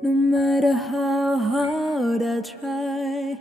No matter how hard I try,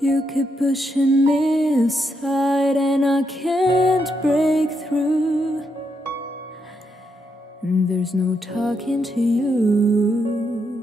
you keep pushing me aside, and I can't break through. And there's no talking to you.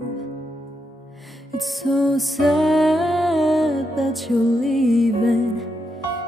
It's so sad that you're leaving.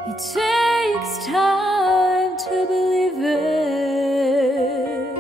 It takes time to believe it.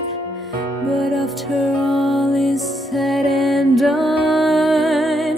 But after all and done,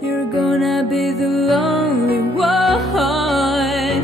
you're gonna be the lonely one.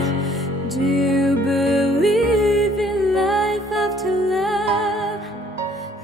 Do you believe in life after love?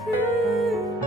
Hmm.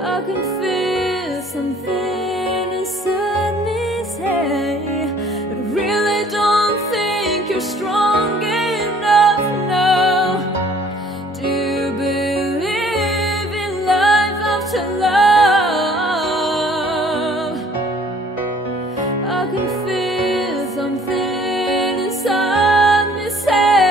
I can feel something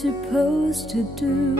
supposed to do?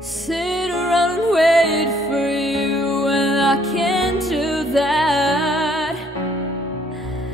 Sit around and wait for you, well, I can't do that.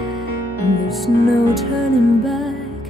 And there's no turning back.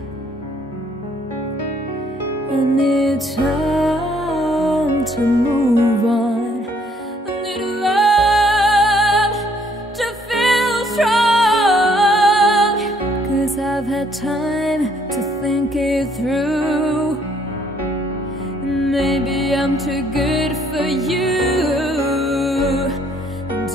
I need time to move time to think it through. Maybe I'm too good for you.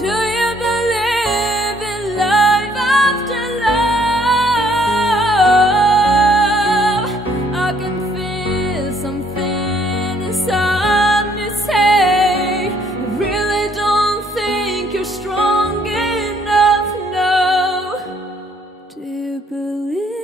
Do you believe in life after love? I can feel something inside me say, I really don't think you're strong enough. No, do you believe?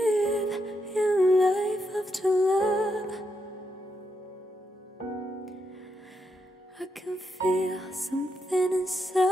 I can feel something inside.